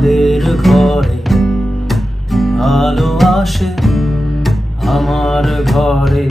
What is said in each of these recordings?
আমাদের ঘরে আলো আসে আমার ঘরে।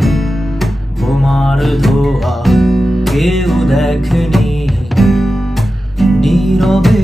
তোমার ধোয়া কেউ দেখেনি। নীরবে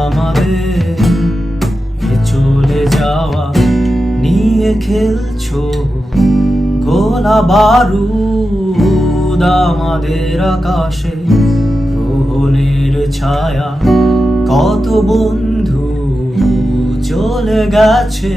আমাদের চলে যাওয়া নিয়ে খেলছো গোলা বারু আমাদের আকাশে গ্রহণের ছায়া কত বন্ধু চলে গেছে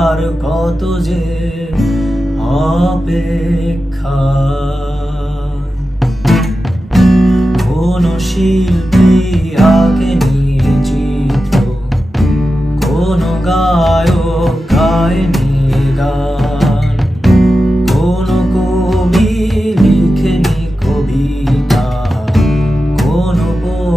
আর কত যে অপেক্ষা। কোন শিল্পী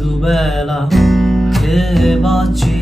দুবেলা খেয়ে বাঁচি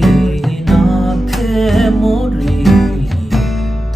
না খেয়ে মরি।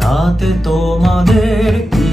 তাতে তোমাদের কি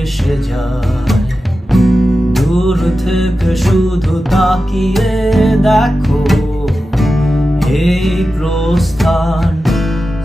এসে যায়? দূর থেকে শুধু তাকিয়ে দেখো, এই প্রস্থান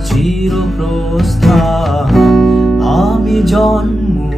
চির প্রস্থান আমি জন্ম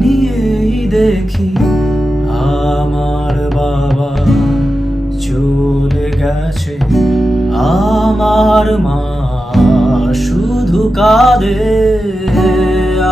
নিয়েই দেখি আমার বাবা চলে গেছে, আমার মা শুধু কাঁদে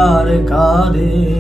আর কাঁদে।